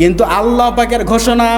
কিন্তু আল্লাহ পাকের ঘোষণা,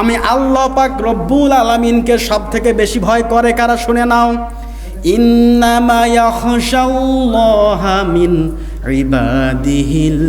আমি আল্লাহ পাক রব্বুল আলমিনকে সব থেকে বেশি ভয় করে কারা শুনে নাও? ইন্নামা ইয়াখশাল্লাহা মিন ইবাদিহিল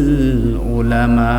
উলামা।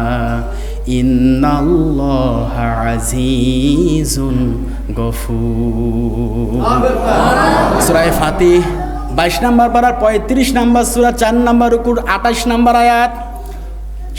বাইশ নাম্বার পাড়ার পঁয়ত্রিশ নাম্বার সূরা, চার নাম্বার উকুর আঠাশ নাম্বার আয়াত।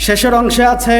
শেষের অংশে আছে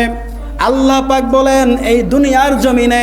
আল্লাহ পাক বলেন, এই দুনিয়ার জমিনে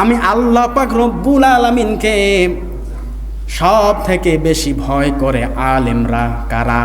আমি আল্লাহ পাক রব্বুল আলমিনকে সব থেকে বেশি ভয় করে আলেমরা কারা?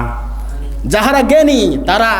যাহারা জ্ঞানী, তারা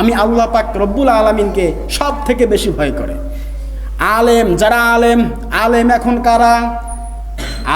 আমি আল্লাহ পাক রব্বুল আলমিনকে সব থেকে বেশি ভয় করে। আলেম, যারা আলেম আলেম এখন কারা?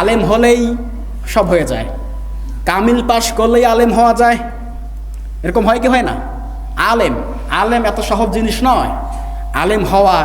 আলেম হলেই সব হয়ে যায়। কামিল পাশ করলেই আলেম হওয়া যায়। এরকম হয় কি হয় না? আলেম আলেম এত সহজ জিনিস নয়। আলেম হওয়া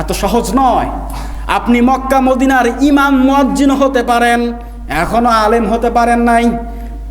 এত সহজ নয়। আপনি মক্কা, মদিনার ইমাম, মুয়াজ্জিন হতে পারেন, এখনও আলেম হতে পারেন নাই।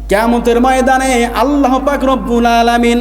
কেমতের ময়দানে আল্লাহ পাক রব্বুল আলামিন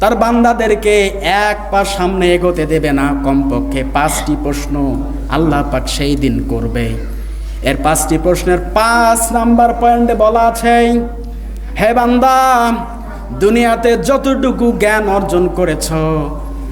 তার বান্দাদেরকে এক পা সামনে এগোতে দেবে না। কমপক্ষে পাঁচটি প্রশ্ন আল্লাহ পাক সেই দিন করবে। এর পাঁচটি প্রশ্নের পাঁচ নাম্বার পয়েন্টে বলা আছে, হে বান্দা, দুনিয়াতে যতটুকু জ্ঞান অর্জন করেছ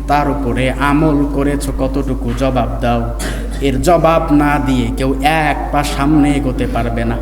তার উপরে আমল করেছ কতটুকু জবাব দাও। এর জবাব না দিয়ে কেউ এক পা সামনে এগোতে পারবে না।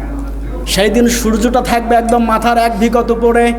সেই দিন সূর্যটা থাকবে একদম মাথার এক বিগত উপরে।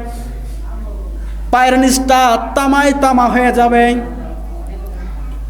পায়ের নিচটা তামায় তামা হয়ে যাবে।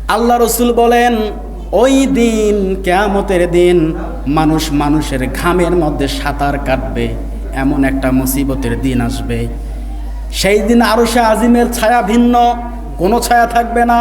আল্লাহ রসুল বলেন, ওই দিন, কেয়ামতের দিন মানুষ মানুষের ঘামের মধ্যে সাঁতার কাটবে। এমন একটা মুসিবতের দিন আসবে। সেই দিন আরও সে আজিমের ছায়া ভিন্ন। কোনো ছায়া থাকবে না।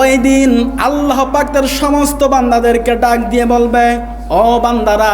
ওই দিন আল্লাহ পাক তার সমস্ত বান্দাদেরকে ডাক দিয়ে বলবে, ও বান্দারা,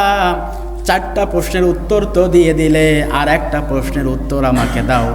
চারটা প্রশ্নের উত্তর তো দিয়ে দিলে, আর একটা প্রশ্নের উত্তর আমাকে দাও।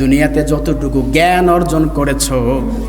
দুনিয়াতে যতটুকু জ্ঞান অর্জন করেছ,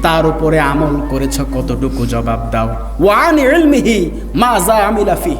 তার উপরে আমল করেছ কতটুকু জবাব দাও। ওয়ান ইলমিহি মা যা আমিলাফি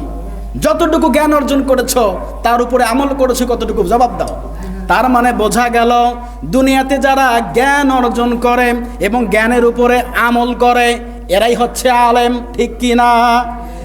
যতটুকু জ্ঞান অর্জন করেছ, তার উপরে আমল করেছ কতটুকু জবাব দাও। তার মানে বোঝা গেল, দুনিয়াতে যারা জ্ঞান অর্জন করে এবং জ্ঞানের উপরে আমল করে, এরাই হচ্ছে আলেম, ঠিক কি না?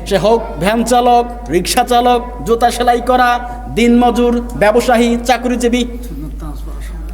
সে হোক ভ্যান চালক, রিক্সা চালক, জুতা সেলাই করা দিনমজুর ব্যবসায়ী, চাকরিজীবী।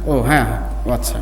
ও হ্যাঁ আচ্ছা।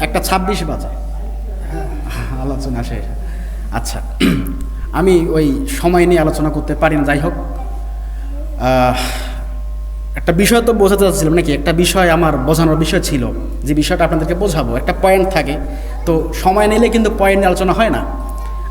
একটা ছাব্বিশ বাজে। আলোচনা শেষ। আচ্ছা আমি ওই সময় নিয়ে আলোচনা করতে পারি না, যাই হোক। একটা বিষয় তো বোঝাতে চাচ্ছিলাম নাকি? একটা বিষয় আমার বোঝানোর বিষয় ছিল যে বিষয়টা আপনাদেরকে বোঝাবো। একটা পয়েন্ট থাকে। তো সময় নিলে কিন্তু পয়েন্ট আলোচনা হয় না।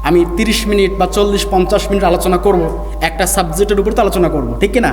আমি তিরিশ মিনিট বা চল্লিশ, পঞ্চাশ মিনিট আলোচনা করব। একটা সাবজেক্টের উপর তো আলোচনা করব, ঠিক না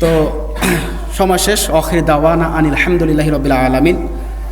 তো সময় শেষ। অখির দাওয়ানা আনিল আলহামদুলিল্লাহ রবিল আলমিন।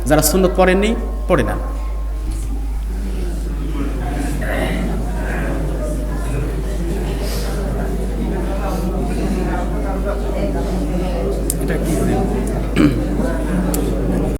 যারা সুন্নত পড়েননি, পড়ে না